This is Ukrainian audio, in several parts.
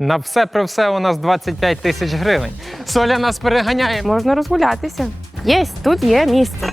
На все про все у нас 25 тисяч гривень. Соля нас переганяє, Можна розгулятися. Єсть, тут є місце.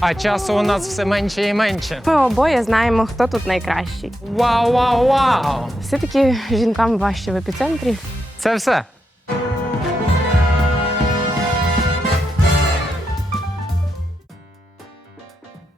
а часу у нас все менше і менше. Ми обоє знаємо, хто тут найкращий. Вау, вау, вау! Все-таки жінкам важче в епіцентрі. Це все.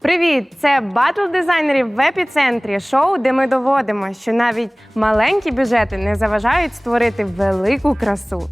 Привіт! Це батл дизайнерів в епіцентрі. Шоу, де ми доводимо, що навіть маленькі бюджети не заважають створити велику красу.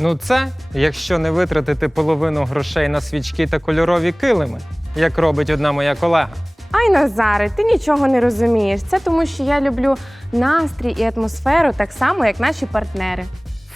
Ну це, якщо не витратити половину грошей на свічки та кольорові килими, як робить одна моя колега. Ай, Назаре, ти нічого не розумієш. Це тому, що я люблю настрій і атмосферу так само, як наші партнери.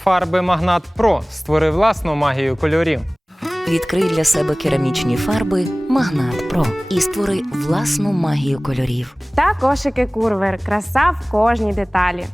Фарби Магнат Про створив власну магію кольорів. Відкрий для себе керамічні фарби Магнат Про і створи власну магію кольорів. Та кошики курвер. Краса в кожній деталі.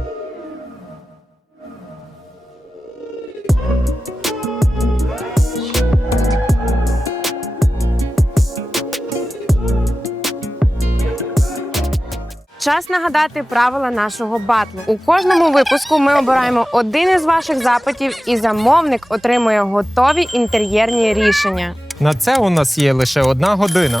Час нагадати правила нашого батлу. У кожному випуску ми обираємо один із ваших запитів, і замовник отримує готові інтер'єрні рішення. На це у нас є лише одна година.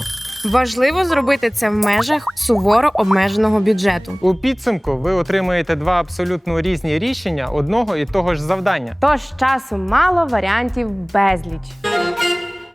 Важливо зробити це в межах суворо обмеженого бюджету. У підсумку ви отримуєте два абсолютно різні рішення одного і того ж завдання. Тож часу мало, варіантів безліч.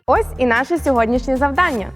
Ось і наше сьогоднішнє завдання.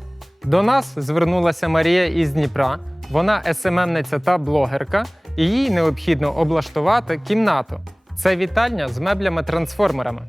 До нас звернулася Марія із Дніпра. Вона СММниця та блогерка, і їй необхідно облаштувати кімнату. Це вітальня з меблями-трансформерами.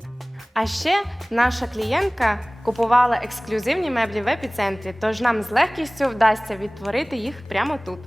А ще наша клієнтка купувала ексклюзивні меблі в епіцентрі, тож нам з легкістю вдасться відтворити їх прямо тут.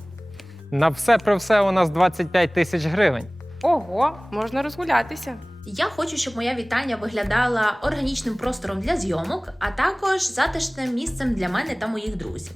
На все про все у нас 25 тисяч гривень. Ого, можна розгулятися. Я хочу, щоб моя вітальня виглядала органічним простором для зйомок, а також затишним місцем для мене та моїх друзів.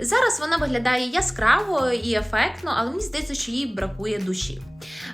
Зараз вона виглядає яскраво і ефектно, але мені здається, що їй бракує душі.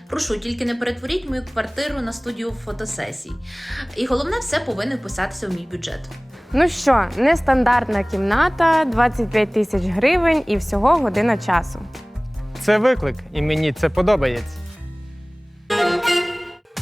Прошу, тільки не перетворіть мою квартиру на студію фотосесій. І головне, все повинно вписатися в мій бюджет. Ну що, нестандартна кімната, 25 тисяч гривень і всього година часу. Це виклик, і мені це подобається.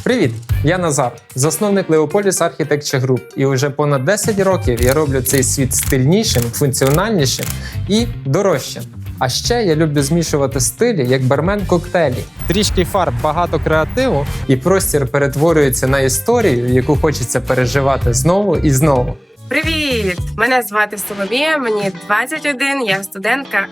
Привіт! Я Назар, засновник Leopolis Architecture Group. І вже понад 10 років я роблю цей світ стильнішим, функціональнішим і дорожчим. А ще я люблю змішувати стилі як бармен коктейлі. Трішки фарб, багато креативу, і простір перетворюється на історію, яку хочеться переживати знову і знову. Привіт! Мене звати Соломія, мені 21, я студентка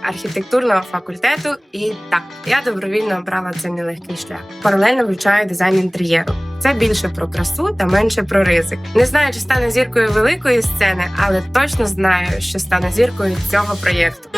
архітектурного факультету. І так, я добровільно обрала цей нелегкий шлях. Паралельно вивчаю дизайн інтер'єру. Це більше про красу та менше про ризик. Не знаю, чи стану зіркою великої сцени, але точно знаю, що стану зіркою цього проєкту.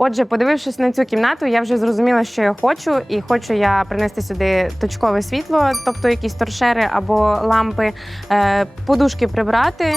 Отже, подивившись на цю кімнату, я вже зрозуміла, що я хочу, і хочу я принести сюди точкове світло, тобто якісь торшери або лампи, е, подушки прибрати,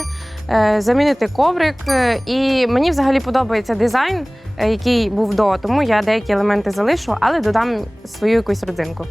е, замінити коврик. Е, І мені взагалі подобається дизайн, який був до, тому я деякі елементи залишу, але додам свою якусь родзинку.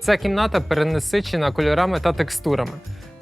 Ця кімната перенасичена кольорами та текстурами.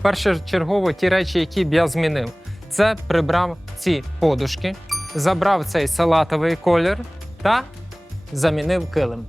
Першочергово ті речі, які б я змінив, це прибрав ці подушки, забрав цей салатовий колір та замінив килим.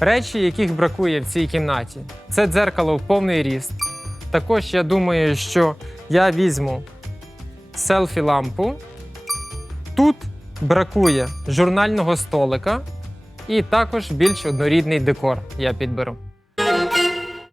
Речі, яких бракує в цій кімнаті, це дзеркало в повний ріст. Також я думаю, що я візьму селфі-лампу. Тут бракує журнального столика і також більш однорідний декор я підберу.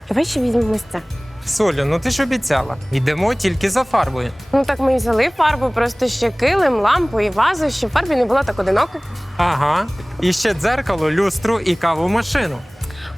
Давай ще візьмемо це. Солю, ну ти ж обіцяла. Йдемо тільки за фарбою. Ну так ми і взяли фарбу, просто ще килим, лампу і вазу, щоб фарбі не було так одиноко. Ага. І ще дзеркало, люстру і каву машину.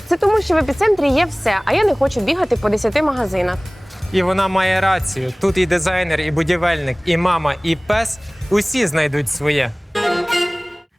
Це тому, що в епіцентрі є все, а я не хочу бігати по 10 магазинах. І вона має рацію. Тут і дизайнер, і будівельник, і мама, і пес усі знайдуть своє.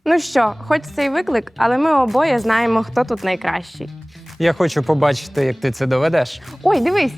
Ну що, хоч це й виклик, але ми обоє знаємо, хто тут найкращий. Я хочу побачити, як ти це доведеш. Ой, дивись,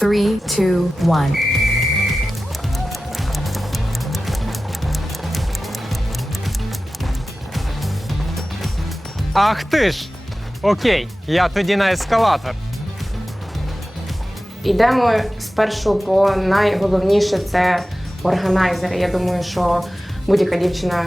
Three, two, one. Ах ти ж! Окей, я тоді на ескалатор. Йдемо спершу по найголовніше це органайзери. Я думаю, що будь-яка дівчина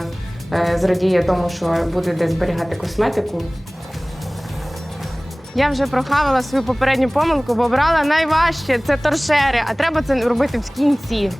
е, зрадіє тому, що буде де зберігати косметику. Я вже прохавала свою попередню помилку, бо брала найважче це торшери, а треба це робити в кінці.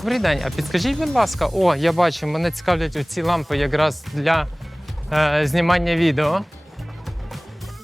Добрий день, а підскажіть, будь ласка, о, я бачу, мене цікавлять оці лампи якраз для е, знімання відео.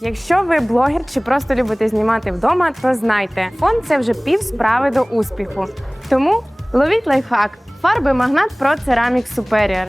Якщо ви блогер чи просто любите знімати вдома, то знайте, фон це вже пів справи до успіху. Тому ловіть лайфхак. Фарби Магнат Pro Ceramic Superior.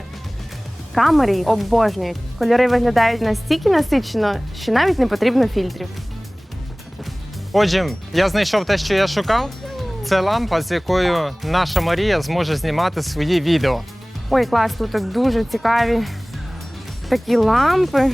Камери їх обожнюють. Кольори виглядають настільки насичено, що навіть не потрібно фільтрів. Отже, я знайшов те, що я шукав. Це лампа, з якою наша Марія зможе знімати свої відео. Ой, клас, тут дуже цікаві такі лампи.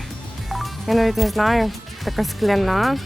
Я навіть не знаю, така скляна.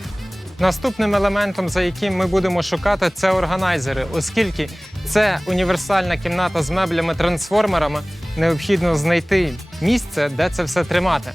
Наступним елементом, за яким ми будемо шукати, це органайзери, оскільки це універсальна кімната з меблями-трансформерами, необхідно знайти місце, де це все тримати.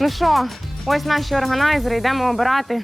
Ну що, ось наші органайзери, йдемо обирати.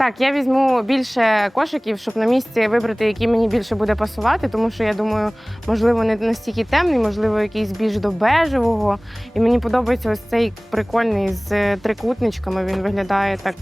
Так, я візьму більше кошиків, щоб на місці вибрати, який мені більше буде пасувати, тому що я думаю, можливо, не настільки темний, можливо, якийсь більш до бежевого. І мені подобається ось цей прикольний з трикутничками. Він виглядає так,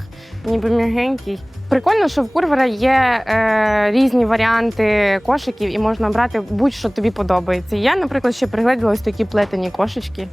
ніби м'ягенький. Прикольно, що в курвера є е, різні варіанти кошиків, і можна брати будь-що тобі подобається. Я, наприклад, ще пригледіла ось такі плетені кошечки.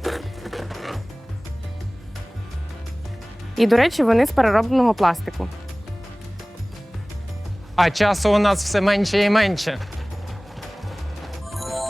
І, до речі, вони з переробленого пластику. А часу у нас все менше і менше.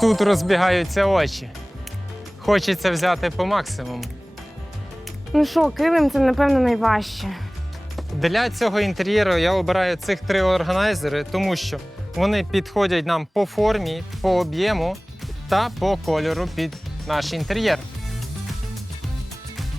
Тут розбігаються очі. Хочеться взяти по максимуму. Ну що, килим це, напевно, найважче. Для цього інтер'єру я обираю цих три органайзери, тому що вони підходять нам по формі, по об'єму та по кольору під наш інтер'єр.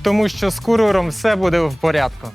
Тому що з курором все буде в порядку.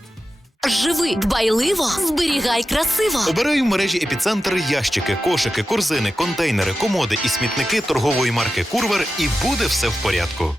Живи дбайливо, зберігай красиво. Обираю в мережі епіцентр ящики, кошики, корзини, контейнери, комоди і смітники торгової марки Курвер, і буде все в порядку.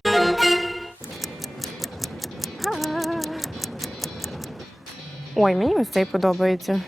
Ой, мені ось цей подобається.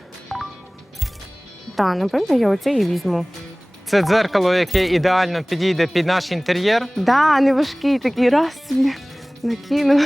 Так, напевно, я оцей і візьму. Це дзеркало, яке ідеально підійде під наш інтер'єр. Да, не важкий такий раз собі накинув.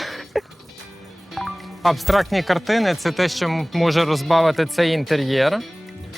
Абстрактні картини це те, що може розбавити цей інтер'єр.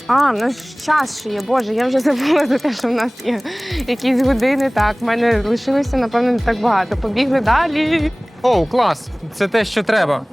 А, в нас час ще є. Боже, я вже забула за те, що в нас є якісь години. Так, в мене лишилося, напевно, не так багато. Побігли далі. Оу, клас! Це те, що треба.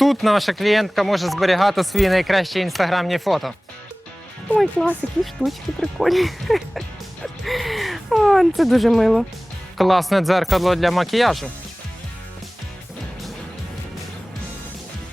Тут наша клієнтка може зберігати свої найкращі інстаграмні фото. Ой, клас, які штучки прикольні. О, це дуже мило. Класне дзеркало для макіяжу.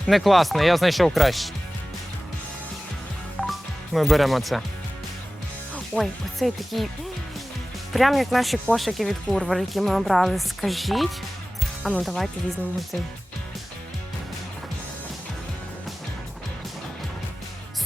Не класне, я знайшов краще. Ми беремо це. Ой, оцей такий. Прям як наші кошики від курвер, які ми обрали. Скажіть. А ну давайте візьмемо цей.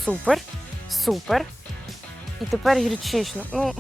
Супер, супер. І тепер гірчично. Ну.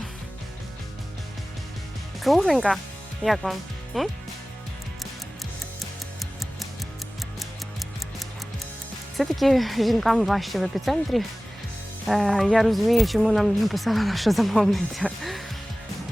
Кругленька. Як вам? М? Це таки жінкам важче в епіцентрі. Е, я розумію, чому нам написала наша замовниця.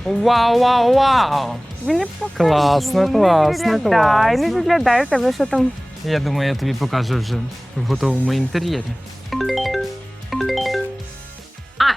Вау, вау, вау! Він не покажу, Класно, не класно, відглядай, класно. Не відглядай, в тебе що там. Я думаю, я тобі покажу вже в готовому інтер'єрі.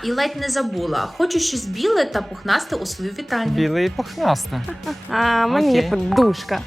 І ледь не забула. Хочу щось біле та пухнасте у свою вітальню. Біле і пухнасте. А, є Окей. подушка.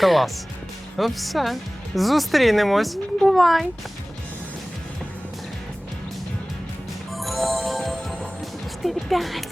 Клас. Ну все. Зустрінемось. Бувай. Чотири, п'ять.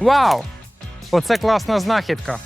Вау! Оце класна знахідка.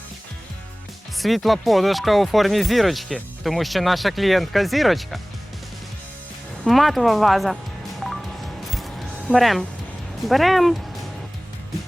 Світла подушка у формі зірочки, тому що наша клієнтка зірочка. Матова ваза. Берем. Берем.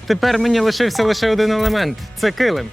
Тепер мені лишився лише один елемент це килим.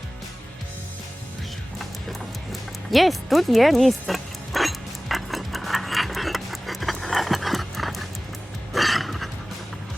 Єсть, тут є місце.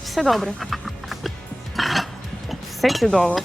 Все добре. Все чудово.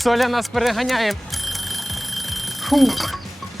Соля нас переганяє.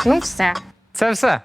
Ну все. Це все.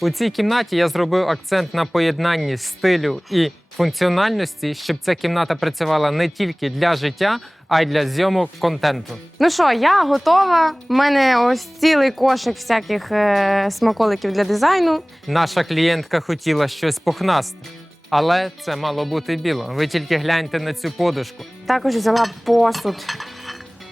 У цій кімнаті я зробив акцент на поєднанні стилю і функціональності, щоб ця кімната працювала не тільки для життя, а й для зйомок контенту. Ну що, я готова. У мене ось цілий кошик всяких е, смаколиків для дизайну. Наша клієнтка хотіла щось пухнасте, але це мало бути біло. Ви тільки гляньте на цю подушку. Також взяла посуд.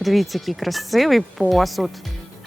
Дивіться, який красивий посуд.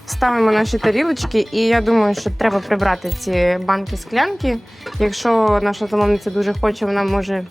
Ставимо наші тарілочки, і я думаю, що треба прибрати ці банки склянки. Якщо наша замовниця дуже хоче, вона може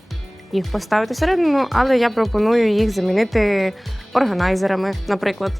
їх поставити всередину, але я пропоную їх замінити органайзерами, наприклад.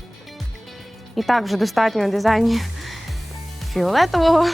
І так вже достатньо дизайні фіолетового.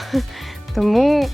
Тому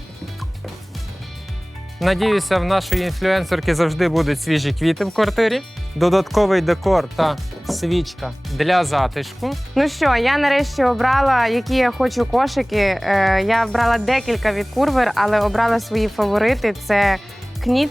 Надіюся, в нашої інфлюенсерки завжди будуть свіжі квіти в квартирі, додатковий декор та свічка для затишку. Ну що, я нарешті обрала, які я хочу кошики. Е, я обрала декілька від курвер, але обрала свої фаворити. Це кніт.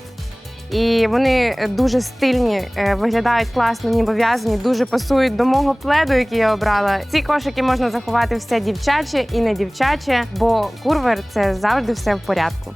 І вони дуже стильні, е, виглядають класно, ніби в'язані, дуже пасують до мого пледу, який я обрала. Ці кошики можна заховати все дівчаче і не дівчаче, бо курвер це завжди все в порядку.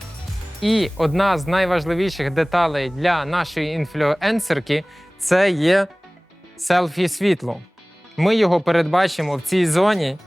І одна з найважливіших деталей для нашої інфлюенсерки це є селфі світло. Ми його передбачимо в цій зоні.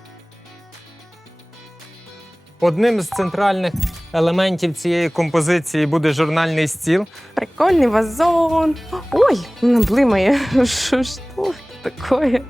Одним з центральних елементів цієї композиції буде журнальний стіл. Прикольний вазон. Ой, вона блимає. Що ж таке?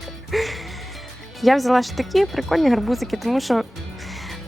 Я взяла ж такі прикольні гарбузики, тому що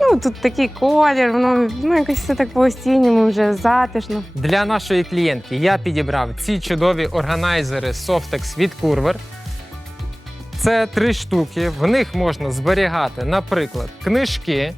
ну, тут такий колір, воно ну, якось все так по-осінньому вже затишно. Для нашої клієнтки я підібрав ці чудові органайзери Softex від Curver. Це три штуки. В них можна зберігати, наприклад, книжки,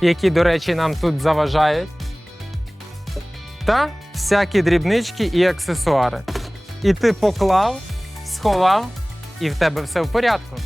які, до речі, нам тут заважають, та всякі дрібнички і аксесуари. І ти поклав, сховав, і в тебе все в порядку.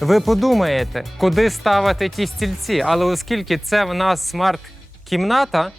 Ви подумаєте, куди ставити ті стільці, але оскільки це в нас смарт-кімната,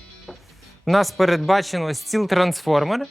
в нас передбачено стіл-трансформер.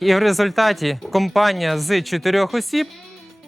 І в результаті компанія з чотирьох осіб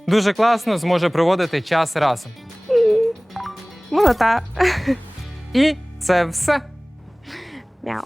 дуже класно зможе проводити час разом. Молота. І це все. Мяу.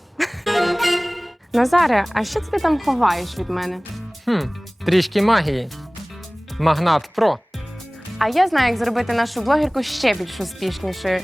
Назаре, а що ти там ховаєш від мене? Хм, трішки магії. Магнат Про. А я знаю, як зробити нашу блогерку ще більш успішнішою.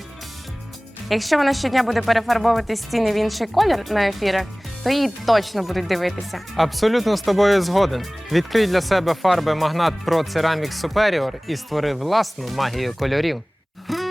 Якщо вона щодня буде перефарбовувати стіни в інший колір на ефірах, то її точно будуть дивитися. Абсолютно з тобою згоден. Відкрий для себе фарби Магнат Pro Ceramic Superior і створи власну магію кольорів.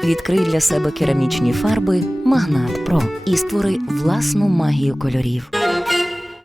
Відкрий для себе керамічні фарби Магнат Про і створи власну магію кольорів.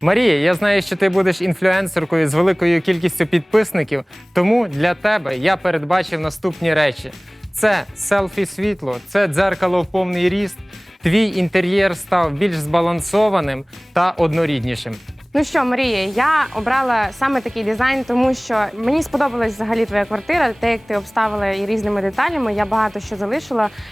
Марія, я знаю, що ти будеш інфлюенсеркою з великою кількістю підписників, тому для тебе я передбачив наступні речі: це селфі світло, це дзеркало в повний ріст. Твій інтер'єр став більш збалансованим та одноріднішим. Ну що, Марія, я обрала саме такий дизайн, тому що мені сподобалась взагалі твоя квартира, те, як ти обставила і різними деталями. Я багато що залишила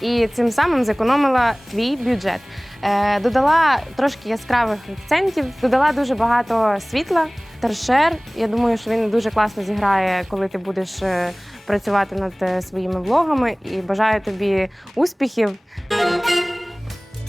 і цим самим зекономила твій бюджет. Е, додала трошки яскравих акцентів, додала дуже багато світла, торшер. Я думаю, що він дуже класно зіграє, коли ти будеш е, працювати над е, своїми влогами. І бажаю тобі успіхів.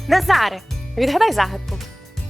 Назаре, відгадай загадку.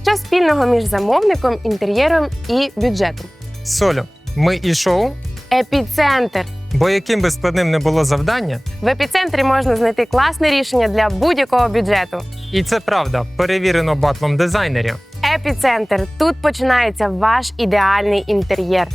Що спільного між замовником, інтер'єром і бюджетом? Солю, ми і шоу, Епіцентр. Бо яким би складним не було завдання, В епіцентрі можна знайти класне рішення для будь-якого бюджету. і це правда, перевірено батлом дизайнерів. Епіцентр. Тут починається ваш ідеальний інтер'єр.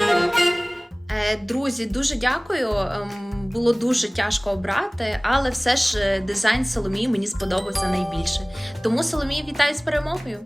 Е, Друзі, дуже дякую. Ем, Було дуже тяжко обрати, але все ж е, дизайн Соломії мені сподобався найбільше. Тому Соломія, вітаю з перемогою!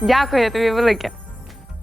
Дякую тобі велике.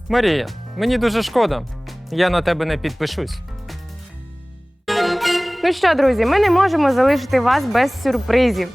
Марія, мені дуже шкода. Я на тебе не підпишусь. Ну що, друзі, ми не можемо залишити вас без сюрпризів.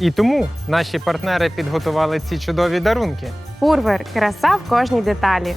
І тому наші партнери підготували ці чудові дарунки. Фурвер краса в кожній деталі.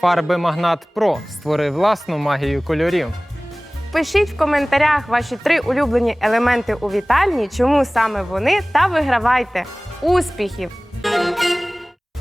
Фарби Магнат Про створи власну магію кольорів. Пишіть в коментарях ваші три улюблені елементи у вітальні, чому саме вони, та вигравайте. Успіхів!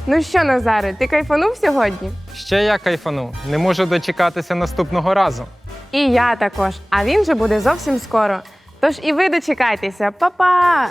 Ну що, Назаре, ти кайфанув сьогодні? Ще я кайфану. Не можу дочекатися наступного разу. І я також. А він же буде зовсім скоро. Тож і ви дочекайтеся, Па-па!